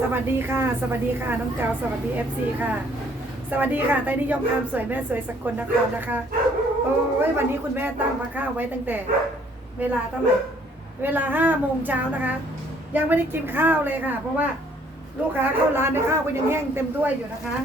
สวัสดีค่ะ สวัสดีค่ะ น้องเจ้าสวัสดีเอฟซีค่ะ สวัสดีค่ะไต้นิยมงามสวยแม่สวยสกลนครนะคะ โอ้ยวันนี้คุณแม่ตั้งมาข้าวไว้ตั้งแต่ เวลาเท่าไหร่เวลาห้าโมงเช้านะคะ ยังไม่ได้กินข้าวเลยค่ะ เพราะว่าลูกค้าเข้าร้านในข้าวก็ยังแห้งเต็มถ้วยอยู่นะคะ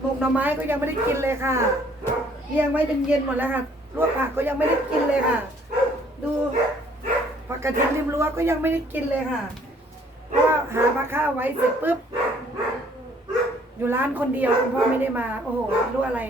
หมกหน่อไม้ก็ยังไม่ได้กินเลยค่ะเลี้ยงไว้จนเย็นหมดแล้วค่ะลวกผักก็ยังไม่ได้กินเลยค่ะ ดูผักกระเทียมริมรั้วก็ยังไม่ได้กินเลยค่ะ เพราะว่าหามาข้าวไว้เสร็จปุ๊บ อยู่ร้านคนเดียวคุณพ่อไม่ได้มา โอ้โหไม่รู้อะไร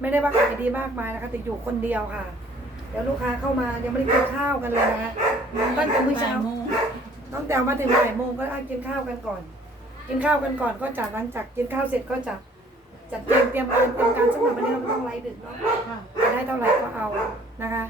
ไม่ได้ว่าขายดีมากมายนะคะแต่อยู่คนเดียวค่ะ เดี๋ยวลูกค้าเข้ามายังไม่ได้กินข้าวกันเลยนะคะตั้งแต่มื้อเช้าตั้งแต่มาถึงบ่ายโมงก็อะกินข้าวกันก่อน กินข้าวกันก่อนก็จัดหลังจากกินข้าวเสร็จก็จะจัดเตรียมเตรียมการเตรียมการสำหรับวันนี้เราไม่ต้องไล่ดึกเนาะจะได้เท่าไหร่ก็เอานะคะ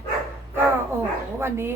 ก็โอ้โหวันนี้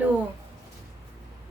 ดู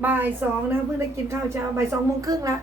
บ่ายสองนะเพิ่งได้กินข้าวเช้าบ่ายสองโมงครึ่งละ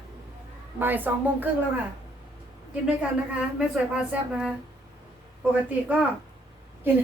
บ่ายสองโมงครึ่งแล้วค่ะ กินด้วยกันนะคะแม่สวยพาแซบนะคะ ปกติก็กิน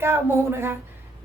เก้าโมงนะคะ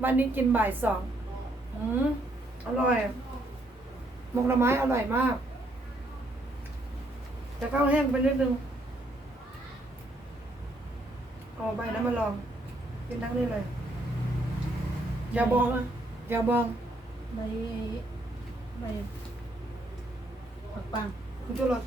วันนี้กินบ่ายสองอืมอร่อยมกหน่อไม้อร่อยมาก จะข้าวแห้งไปนิดนึงเอาใบนั้นมาลอง กินทั้งนี้เลย อย่าบองนะอย่าบอง ใบใบผักปังคุณจุรส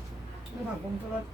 นี่ผักผมจุรส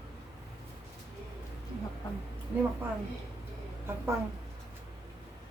ผักปังนี่ผักปังผักปัง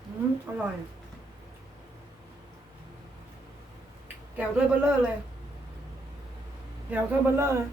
อืมอร่อย แก้วถ้วยเบลเลอร์เลย แก้วถ้วยเบลเลอร์เลย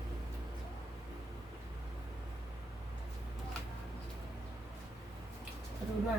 มาดูด้วย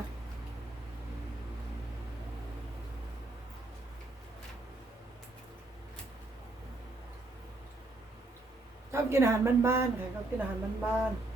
ชอบกินอาหารบ้านๆค่ะชอบกินอาหารบ้านๆ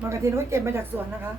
มากระเทียมก็เก็บมาจากสวนนะคะ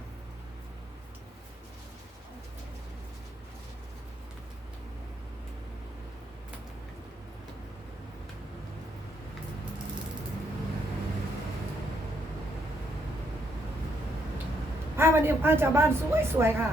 ผ้าวันนี้ผ้าชาวบ้านสวยๆค่ะ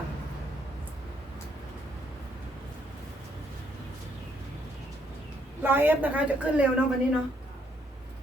รอยเอฟนะคะ จะขึ้นเร็วเนาะวันนี้เนาะ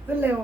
ขึ้นเร็ว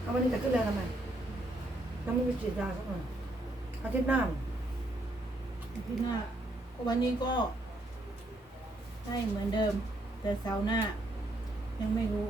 เอาวันนี้จะขึ้นเร็วทำไมยังไม่มีฉีดยาสักหน่อยอาทิตย์หน้าที่หน้าวันนี้ก็ให้เหมือนเดิม แต่เสาร์หน้า ยังไม่รู้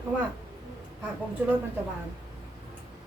เพราะว่าผักผมชูรสมันจะหวาน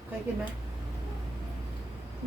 เคยกินไหม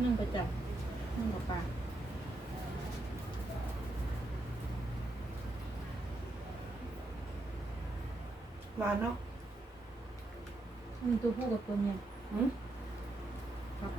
นึ่งประจำนึ่งกับปลาหวานเนาะมีตัวผู้กับตัวเมียหืมครับ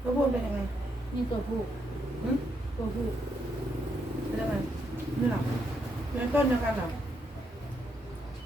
แล้วพูดเป็นยังไงนี่ตัวผู้หืมตัวผู้เป็นยังไงนี่หรอเป็นต้นเดียวกันเหรอ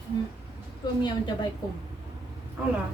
อืมตัวเมียมันจะใบกลมเอาเหรอ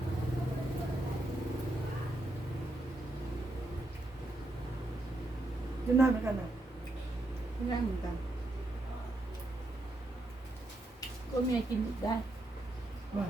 ยืนได้เหมือนกันเหรอไม่ได้เหมือนกันตัวเมียกินดิบได้มา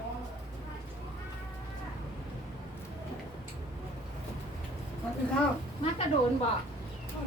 มากินข้าวมากระโดนบ่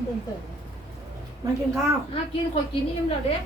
เดินเติมมากินข้าวอากินคอยกินอิ่มแล้วเด้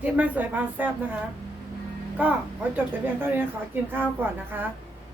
คลิปแม่สวยพาแซ่บนะคะ ก็ขอจบแต่เพียงเท่านี้ขอกินข้าวก่อนนะคะ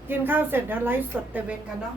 กินข้าวเสร็จเดี๋ยวไลฟ์สดแต่เวนกันเนาะ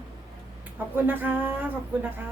ขอบคุณนะคะ ขอบคุณนะคะ